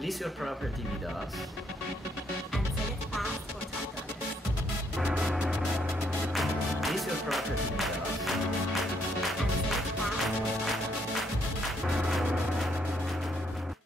list your property with us.